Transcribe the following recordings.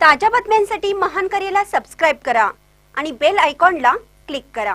ताज्या बातम्यांसाठी महान करेला सबस्क्राईब करा आणि बेल आयकॉनला क्लिक करा.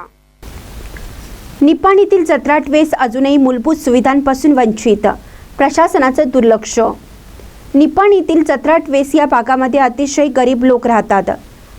निपाणीतील जत्राटवेस अजूनही मूलभूत सुविधांपासून वंचित प्रशासनाचं दुर्लक्ष. निपाणीतील जत्राटवेस या भागामध्ये अतिशय गरीब लोक राहतात.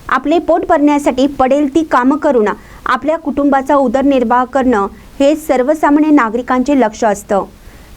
आपले पोट भरण्यासाठी पडेल ती कामं करून आपल्या कुटुंबाचा उदरनिर्वाह करणं हे सर्वसामान्य नागरिकांचे लक्ष असतं.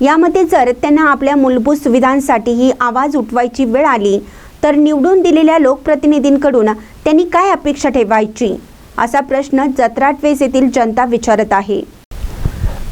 यामध्ये जर त्यांना आपल्या मूलभूत सुविधांसाठीही आवाज उठवायची वेळ आली तर निवडून दिलेल्या लोकप्रतिनिधींकडून त्यांनी काय अपेक्षा ठेवायची? असा प्रश्न जत्राटवेस येथील जनता विचारत आहे.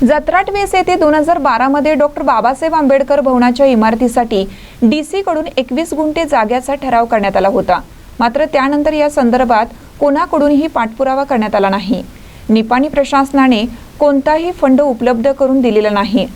जत्राटवेस येथे दोन हजार बारामध्ये डॉक्टर बाबासाहेब आंबेडकर भवनाच्या इमारतीसाठी डी कडून एकवीस गुंठे जाग्याचा ठराव करण्यात आला होता. मात्र त्यानंतर या संदर्भात कोणाकडूनही पाठपुरावा करण्यात आला नाही. निपाणी प्रशासनाने कोणताही फंड उपलब्ध करून दिलेला नाही.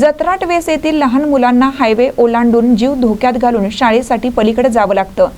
जत्राटवेस येथील लहान मुलांना हायवे ओलांडून जीव धोक्यात घालून शाळेसाठी पलीकडे जावं लागतं.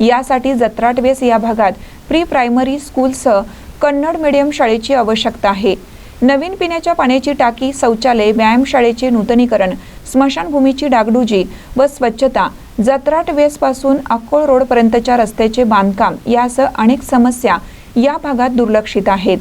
यासाठी जत्राटवेस या भागात प्री प्रायमरी स्कूलसह कन्नड मीडियम शाळेची आवश्यकता आहे. नवीन पिण्याच्या पाण्याची टाकी शौचालय व्यायामशाळेचे नूतनीकरण स्मशानभूमीची डागडुजी व स्वच्छता जत्राट वेसपासून अक्कोळ रोडपर्यंतच्या रस्त्याचे बांधकाम यासह अनेक समस्या या भागात दुर्लक्षित आहेत.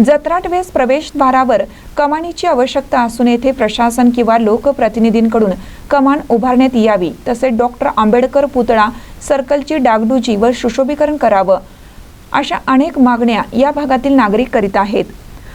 जत्राटवेस प्रवेशद्वारावर कमानीची आवश्यकता असून येथे प्रशासन किंवा लोकप्रतिनिधींकडून कमान उभारण्यात यावी तसेच डॉक्टर आंबेडकर पुतळा सर्कलची डागडुजी व सुशोभीकरण करावं अशा अनेक मागण्या या भागातील नागरिक करीत आहेत.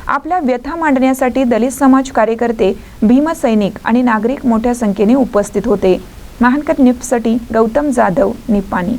आपल्या व्यथा मांडण्यासाठी दलित समाज कार्यकर्ते भीमसैनिक आणि नागरिक मोठ्या संख्येने उपस्थित होते. महानकर निपसाठी गौतम जाधव निपाणी.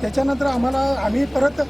त्याच्यानंतर आम्हाला आम्ही परत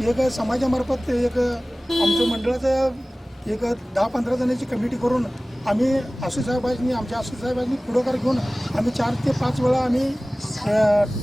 एक समाजामार्फत एक आमचं मंडळाचं एक दहा पंधरा जणांची कमिटी करून आम्ही आसू साहेबांनी आमच्या आसू साहेबांनी पुढाकार घेऊन आम्ही चार ते पाच वेळा आम्ही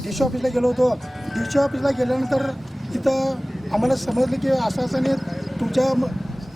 डी सी ऑफिसला गेलो होतो. डी सी ऑफिसला गेल्यानंतर तिथं आम्हाला समजलं की असं असं तुमच्या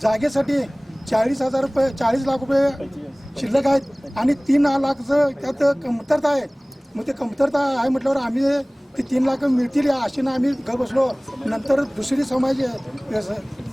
जागेसाठी चाळीस हजार रुपये चाळीस लाख रुपये शिल्लक आहेत आणि तीन लाखचं त्यात कमतरता आहे. मग ते कमतरता आहे म्हटल्यावर आम्ही ते तीन लाख मिळतील या आशेनं आम्ही घर बसलो. नंतर दुसरी समाज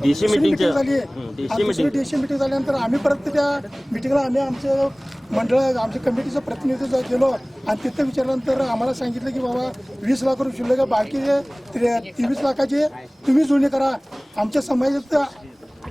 दुसरी meeting झाली. दुसरी. डीसी मिटिंग झाल्यानंतर आम्ही परत त्या मिटिंगला आम्ही आमचं मंडळ आमच्या कमिटीचं प्रतिनिधित्व गेलो आणि तिथं विचारल्यानंतर आम्हाला सांगितलं की बाबा वीस लाख रुपये शिल्लक बाकीचे तेवीस लाखाचे तुम्ही जुने करा. आमच्या समाजात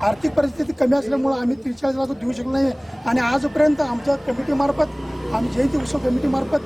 आर्थिक परिस्थिती कमी असल्यामुळं आम्ही त्रेचाळीस लाख देऊ शकलो नाही. आणि आजपर्यंत आमच्या कमिटीमार्फत आम्ही जयंती उत्सव कमिटीमार्फत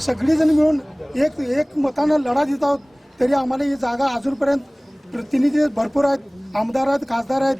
सगळीजण मिळून एक एक मतानं लढा देत आहोत तरी आम्हाला ही जागा अजूनपर्यंत प्रतिनिधी भरपूर आहेत आमदार आहेत खासदार आहेत.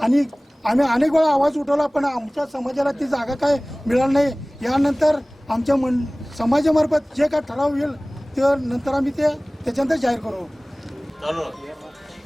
आणि आम्ही अनेक वेळा आवाज उठवला पण आमच्या समाजाला ती जागा काय मिळाली नाही. यानंतर आमच्या मन समाजामार्फत जे काय ठराव येईल ते नंतर आम्ही ते त्याच्यानंतर जाहीर करू.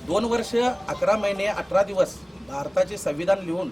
दोन वर्ष अकरा महिने अठरा दिवस भारताचे संविधान लिहून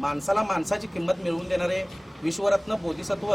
माणसाला माणसाची किंमत मिळवून देणारे विश्वरत्न बोधिसत्व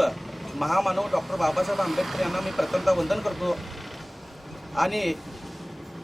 महामानव डॉक्टर बाबासाहेब आंबेडकर यांना मी प्रथमतः वंदन करतो. आणि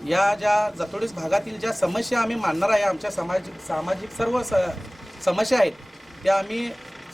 या ज्या जतोडीस भागातील ज्या समस्या आम्ही मानणार आहे आमच्या सामाजिक सामाजिक सर्व स समस्या आहेत त्या आम्ही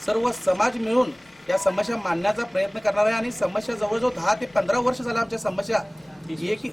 सर्व समाज मिळून या समस्या मांडण्याचा प्रयत्न करणार आहे. आणि समस्या जवळजवळ दहा ते पंधरा वर्ष झाल्या आमच्या समस्या. एक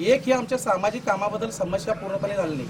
एक ही आमच्या सामाजिक कामाबद्दल समस्या पूर्णपणे झाली नाही.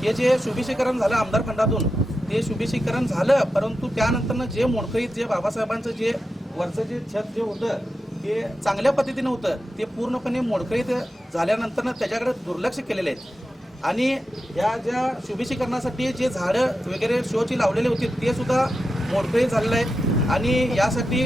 हे जे शुभेशीकरण झालं आमदार फंडातून ते शुभेशीकरण झालं परंतु त्यानंतरनं जे मोडकळीत जे बाबासाहेबांचं जे वरचं जे छत जे होतं ते चांगल्या पद्धतीनं होतं. ते पूर्णपणे मोडकळीत झाल्यानंतरनं त्याच्याकडे दुर्लक्ष केलेले आहेत आणि या ज्या शुभेशीकरणासाठी जे झाडं वगैरे शोची लावलेली होती ते सुद्धा मोडकळीत झालेलं आहे. आणि यासाठी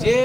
जे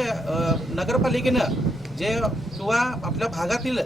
नगरपालिकेनं जे किंवा आपल्या भागातील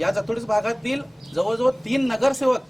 या जतोडीस भागातील जवळजवळ तीन नगरसेवक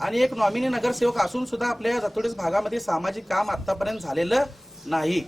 आणि एक नॉमिनी नगरसेवक असून सुद्धा आपल्या या जतोडीस भागामध्ये सामाजिक काम आतापर्यंत झालेलं नाही.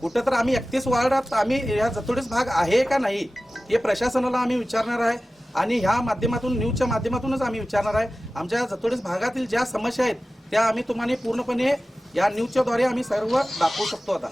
कुठं तर आम्ही एकतीस वार्डात आम्ही या जतोडीस भाग आहे का नाही हे प्रशासनाला आम्ही विचारणार आहे. आणि ह्या माध्यमातून न्यूजच्या माध्यमातूनच आम्ही विचारणार आहे. आमच्या जतोडीस भागातील ज्या समस्या आहेत त्या आम्ही तुम्हाला पूर्णपणे या न्यूजच्या द्वारे आम्ही सर्व दाखवू शकतो आता.